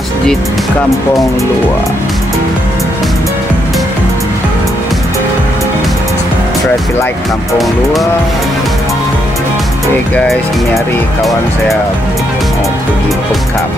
Masjid Kampung Luar. Traffic light Kampung Luar. Okay guys, ini hari kawan saya mau pergi pekap.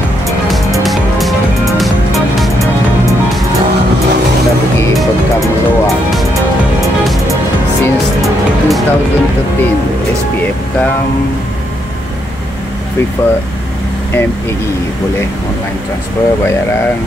Kita pergi pekap luar. Since 2013, SPF Kam prefer MAE boleh online transfer bayaran.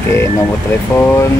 Okay, nombor telefon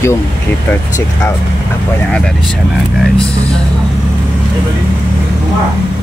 Jom kita check out apa yang ada di sana guys.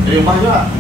Juga.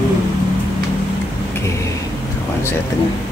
Okey, kawan saya tengah.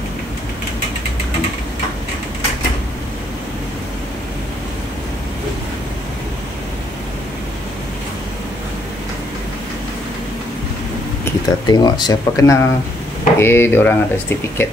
Kita tengok siapa kenal. Okey, dia orang ada sertifikat.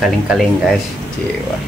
Kaling-kaling guys. Cewa.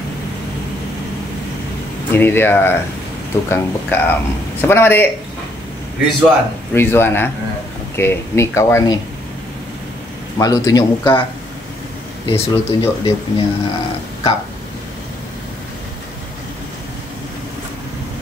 Ini dia tukang bekam. Siapa nama dek? Rizwan. Rizwan ah. Okey, ni kawan ni. Malu tunjuk muka. Dia selalu tunjuk dia punya cup.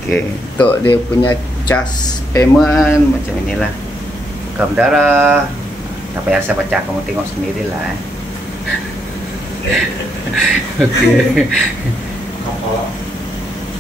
Okey, untuk dia punya charge payment macam inilah. Bekam darah. Tak payah saya baca, kamu tengok sendirilah eh. Okey.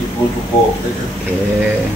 Cukup. Okey.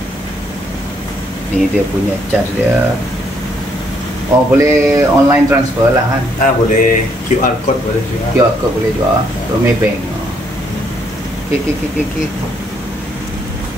Ni dia punya charge dia. Oh, boleh online transfer lah kan. Ah boleh QR code boleh juga. QR code boleh juga Untuk Maybank oh. Okay, okay, okay, okay, okay.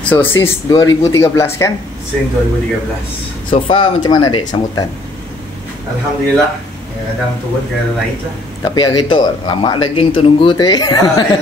So since 2013 kan Sin 2013. So far macam mana dek sambutan Alhamdulillah. Ya, kadang turun kadang naik lah. Tapi hari tu Lama dah geng tu nunggu tu eh Ah, ya.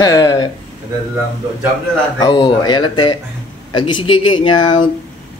Ada dalam 2 jam je lah. Oh ayalah tek Lagi sikit-sikitnya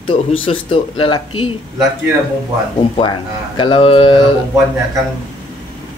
Untuk khusus untuk lelaki Lelaki dan perempuan. Perempuan Ah, Kalau Kalau perempuan yang akan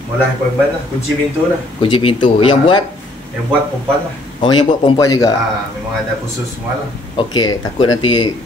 Mula appointment lah. Kunci pintu lah. Kunci pintu Yang Ah. buat Yang buat perempuan lah. Oh yang buat perempuan juga Ah, memang ada khusus semua lah. Okey takut nanti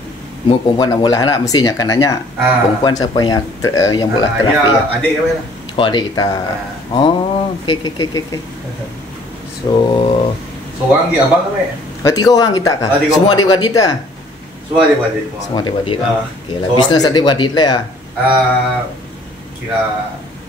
Mu perempuan nak mula anak Mestinya akan nanya Ah. Perempuan siapa yang ter, uh, Yang buat Ah, terapi ya, adik kau lah. Oh adik kita. Ah. Oh, okey okey okey okey. okey. So, Seorang dia abang kau oh, tiga orang kita kah? Ah, tiga Semua adik beradik dah. Semua dia beradik Semua adik beradik Ah. dah. Okey lah. Seorang Bisnes adik beradik lah ya. Ah, kira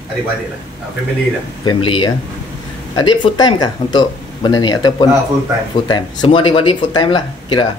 adik-beradik lah. Ah, family lah. Family ya. Adik full time kah untuk benda ni ataupun Ah, full time. full time? Semua adik beradik full time lah kira.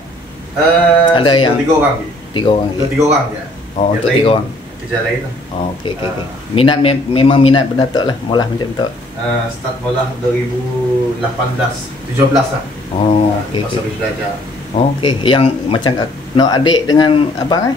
Ah, Ada yang- tiga orang. Tiga orang Untuk tiga orang je. Oh, untuk tiga orang. Kerja lain lah. Oh, okey okey okey. Ah. Minat me- memang minat benda tu lah. Mula macam tu. Ah, start mula 2018, 17 lah. Oh, Ah, okey lepas okey. habis belajar. Oh, okey. Yang macam no adik dengan abang eh?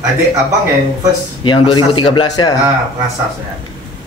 Adik abang yang first. Yang asas- 2013 ya. Ah, pengasas ya.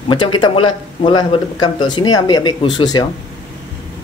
Macam kita mula mula pada bekam tu. Sini ambil ambil khusus ya.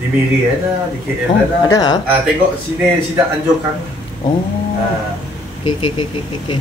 Di Miri ada, di KL Oh, ada. ada? Ah, tengok sini sidak anjurkan. Oh. Ah, Okay, okay, okay, okay, okay, okay.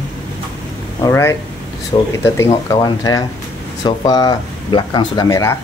Alright. So kita tengok kawan saya. So far belakang sudah merah.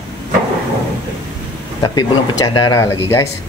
Tapi belum pecah darah lagi guys.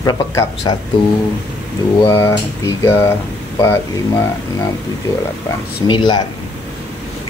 Berapa cup? Satu, dua, tiga, empat, lima, enam, tujuh, lapan, sembilan.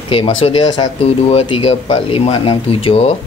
Okay, maksud dia satu, dua, tiga, empat, lima, enam, tujuh.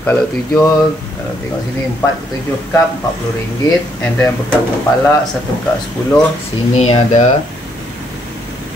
Kalau tujuh, kalau tengok sini empat ke tujuh cup, empat puluh ringgit. And then bekam kepala, satu cup sepuluh. Sini ada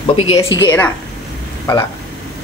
Berapa gig nak? Kepala.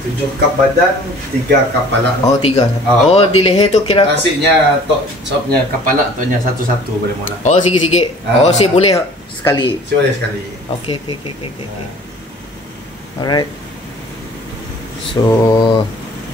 tujuh kap badan, tiga kap kepala. Oh, tiga. Ah. Oh, di leher tu kira Asiknya tok shopnya kepala tu hanya satu-satu boleh mula. Oh, sikit-sikit. Ah. Oh, si boleh sekali. Si boleh sekali. Okey, okey, okey, okey, okey. okey. Ah. Alright. So,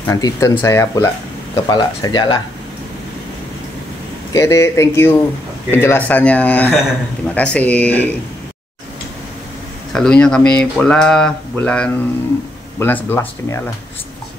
nanti turn saya pula kepala sajalah. Okay, Dek. Thank you Okey. penjelasannya. Terima kasih. Selalunya kami pula bulan bulan 11 kami lah.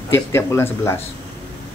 Tiap-tiap bulan 11.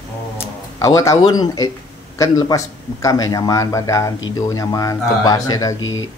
Oh. Awal tahun eh, kan lepas bekam ya nyaman badan, tidur nyaman, Ah, kebas ya enak. lagi.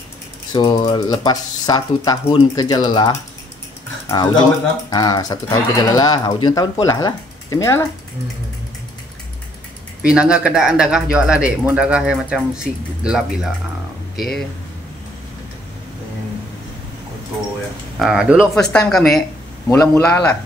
So lepas satu tahun kerja lelah, ah, ujung, tak? ah, satu tahun kerja lelah, ah, ujung tahun pula lah. Macam ni lah. Hmm. Pinangga keadaan darah juga lah dek. Mun darah yang macam si gelap gila. Ah, okay. Hmm. Kotor ya. Ah, dulu first time kami, mula-mula lah.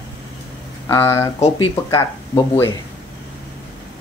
uh, kopi pekat berbuih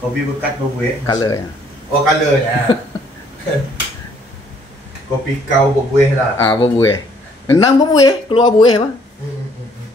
Kopi bekat berbuih. colornya. Oh, colornya. Kopi kau berbuih lah. Ah, berbuih. Menang berbuih, keluar buih apa? Hmm, hmm, hmm.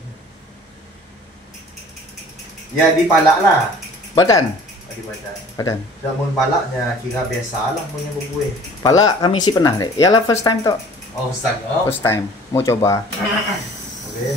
Ya, di palak lah. Badan. Di badan. Badan. Namun palaknya kira biasa lah punya berbuih. Pala kami si pernah dek. Yalah first time tu. Oh, Ustaz. Oh. First time. Mau coba. Boleh.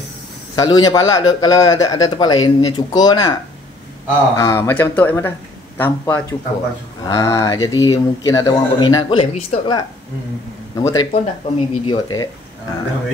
Selalunya pala duk- kalau ada ada tempat lain dia cukur nak. Ah. Ah, macam tu emang dah. Tanpa cukur. Tanpa cukur. Ah, jadi mungkin ada orang berminat boleh pergi stok lah. Hmm, hmm, hmm. Nombor telefon dah kami video tek. Ah, Ah.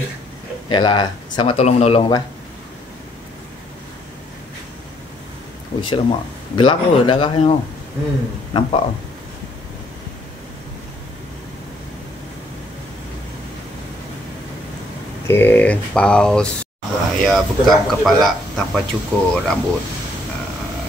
Yalah, sama tolong menolong bah. Ui, selamat. Gelap tu darahnya tu. Hmm. Nampak tu. Okey, pause. Ya, bekam kepala tanpa cukur rambut. Ah,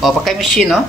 Oh, pakai mesin oh.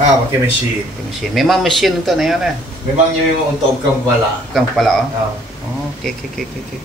Ah, pakai mesin. Pakai mesin. Memang mesin untuk naik lah. Memangnya memang untuk bukan kepala. Bukan kepala oh. Ah. Oh, okey okey okey okey. okey.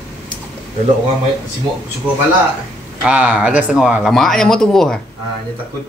Kalau orang simuk cukur kepala. Ah, ada setengah orang. Lamaknya mau tunggu ah. Ah, dia takut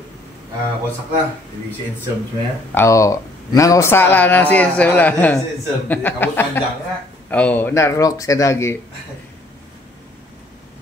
ah rosak lah. Jadi si handsome macam mana? Oh, nak rosak lah nasi Ah, sebelah. dia handsome. Dia Rambut panjang lah. Oh, nak rock saya lagi.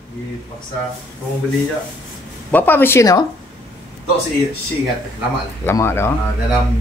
Dia paksa orang beli je. Berapa mesin tu? Tok si si ingat lama lah. Lama dah. Ah, dalam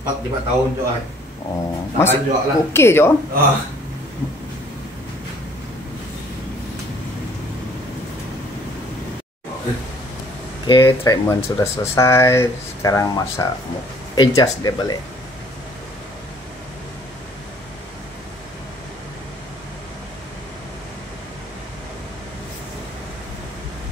4 5 tahun je ah. Oh, Tak masih lah. okey je. Ah. Okey, treatment sudah selesai. Sekarang masa adjust dia balik.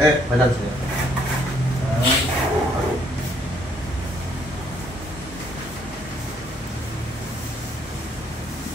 Eh, badan saya.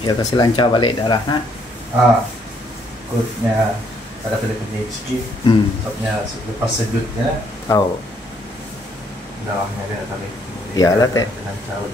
Ya kasih lancar balik darah nak. Ah. Kutnya ada kena kena sikit. Hmm, Sebabnya lepas sedutnya tahu. darahnya dia tarik. Iyalah, Tek. Dengan cara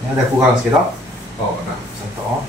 Ini ada kurang sikit tak? Oh, dah. Sentuh.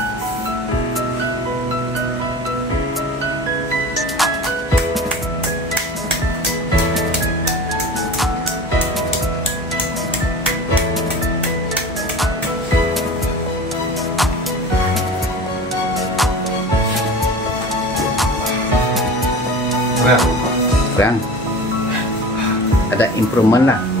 Ada improvement lah.